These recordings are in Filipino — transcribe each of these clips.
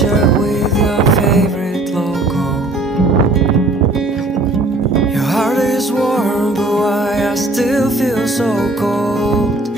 shirt with your favorite logo. Your heart is warm, but why I still feel so cold.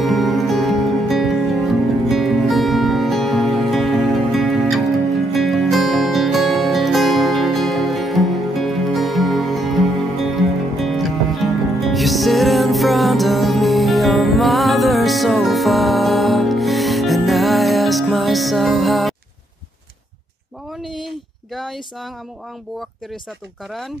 Guys ang amo ang buwak diri sa tugkaran.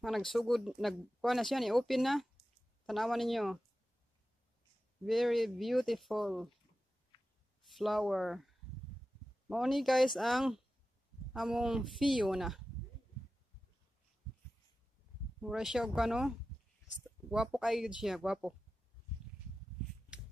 Nga nagsugod nagkuha na siya ni open na. Tanawan ninyo. Very beautiful flower. Mao ni guys ang among Fiona. Mura siya og kano gwapo kayo gid siya gwapo.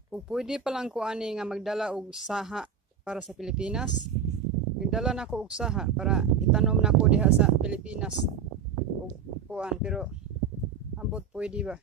Kung pwede pa lang ko ani nga magdala og saha para sa Pilipinas Nagdala na ko og saha para itanom na ko diha sa Pilipinas. Og kuan pero ambot pwede ba?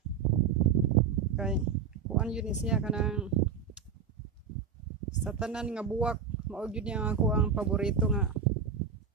Kay kuan yun siya kanang sa tanan nga buwak mao gyud niya ako ang paborito nga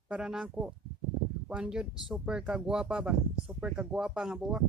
para nako kuan yun super kagwapa ba? Super kagwapa nga buwak.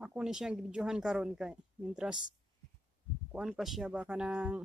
Ako ni siyang gidyohan karon kay mintras kuan pa siya ba kanang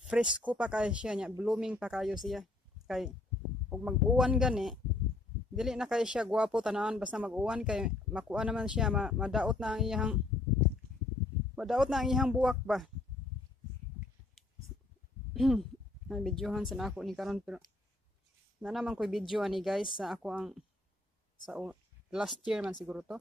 fresco pa kayo siya niya blooming pa kayo siya. Kay ug mag-uwan gani. Dili na kay siya gwapo tanawan basta mag-uwan kay makuha naman siya ma, madaot na ang iyang madaot na ang iyang buwak ba? Ang videohan sa nako ni karon pero na naman ko video ani guys sa ako ang sa last year man siguro to.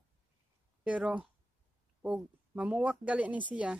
Pero ug mamuwak gali ni siya.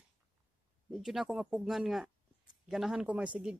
Medyo na ako mapugnan nga. Ganahan ko magsigig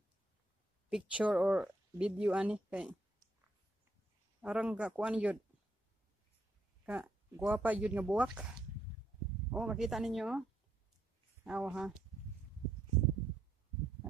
picture or video ani kay arang ka kuan yun. Ka guwapa yun nga buwak. Oh makita ninyo oh. Awa ha.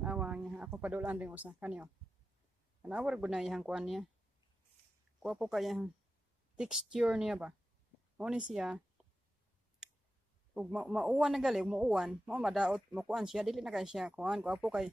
Awa niya ako padulan din usa. Kanyo. Anawar gud na iyang kuan niya. Guwapo kaya texture niya ba? Mo ni siya ug ma mauwan na gali muuwan mo madaot mo kuan siya. Dili na kay siya kuan ko apo kay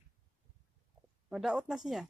madaot na siya.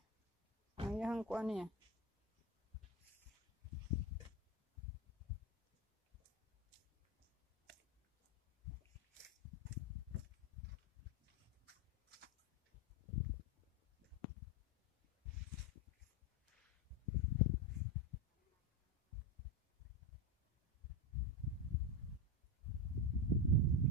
Ang iyang kuan niya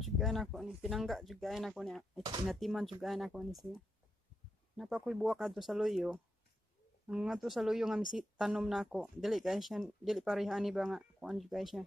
kuan juga na ko ni. Pinangga juga na ko niya inatiman juga na ko ni siya napa koy buwak adto sa luyo ang ato sa luyo nga misi tanom na ako dili kay siya dili pareha ani ba nga kuan juga siya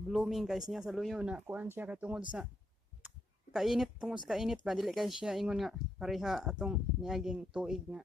blooming guys niya sa luyo na kuan. Siya katungod sa kainit tungod sa kainit ba dili kay siya ingon nga pareha atong niaging tuig nga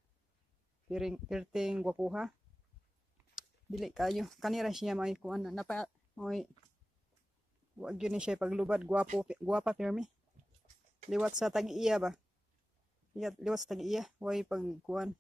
piring pirting gwapuha dili kayo kanira siya may kuan. Na napa may Wag yun siya paglubad, guwapo, guwapa pirmi. Liwat sa tag-iya ba? Liwat, liwat sa tag-iya, way pagkuan.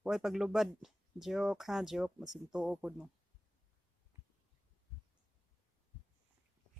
Way paglubad. Joke ha, joke. Masintuo po mo.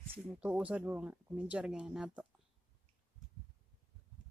Sintuo sa mo nga. Kumidjar ganyan nato.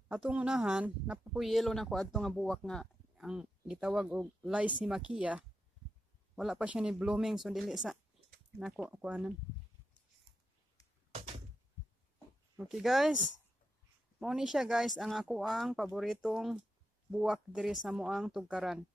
Atong unahan, napapuyelo na ko adto nga buwak nga ang gitawag og Lysimakia. Wala pa siya ni blooming so dili sa nako kuanan. Okay guys. Mao ni siya guys ang ako ang paboritong buwak diri sa moang tugkaran.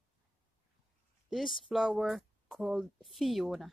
This flower called Fiona.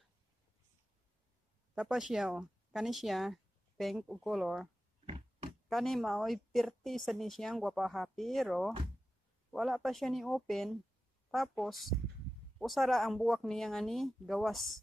Tapos siya oh. Kani siya pink ug color. Kani maoy pirti sa ni siyang gwapaha pero wala pa siya ni open. Tapos usara ang buwak niya nga ni gawas.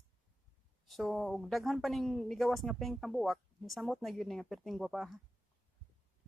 So, ug daghan pa ning migawas nga pink nga buwak, nisamot na gyud nga perting gwapaha.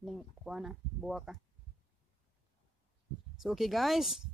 Ning kuha na, buwak. So, okay guys.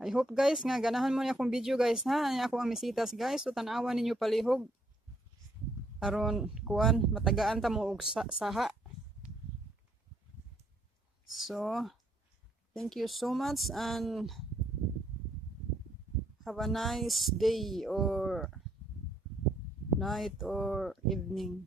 I hope guys nga ganahan mo ni akong video guys ha. Ani ako ang misitas guys. So, tanawan ninyo palihog. Aron kuan matagaan ta mo og sa- saha. So, thank you so much and have a nice day or night or evening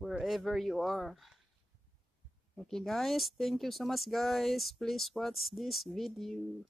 wherever you are. Okay guys, thank you so much guys. Please watch this video.